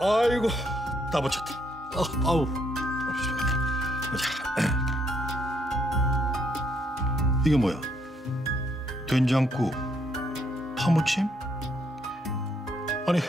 아이고 다 붙였다. 아, 아우. 자, 이게 뭐야? 된장국, 파무침? 아니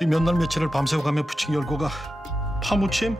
이 몇 날 며칠을 밤새고 가며 부침 열고가 파무침?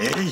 에이.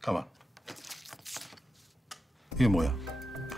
가만. 이게 뭐야?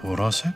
보라색?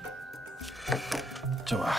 좋아.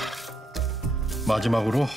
마지막으로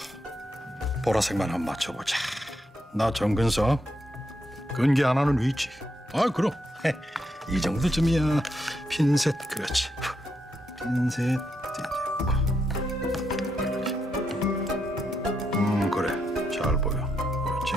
보라색만 한번 맞춰보자. 나 정근석 근기 안 하는 위치. 아 그럼 이 정도쯤이야. 핀셋 그렇지. 핀셋 음 그래 잘 보여. 그렇지.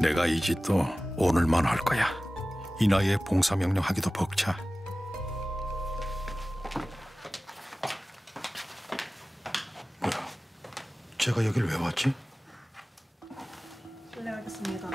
내가 이 짓도 오늘만 할 거야. 이 나이에 봉사 명령 하기도 벅차. 제가 여길 왜 왔지? 실례하겠습니다.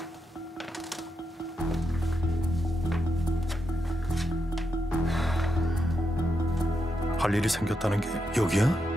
할 일이 생겼다는 게 여기야?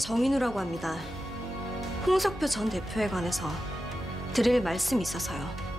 정인우라고 합니다. 홍석표 전 대표에 관해서 드릴 말씀이 있어서요.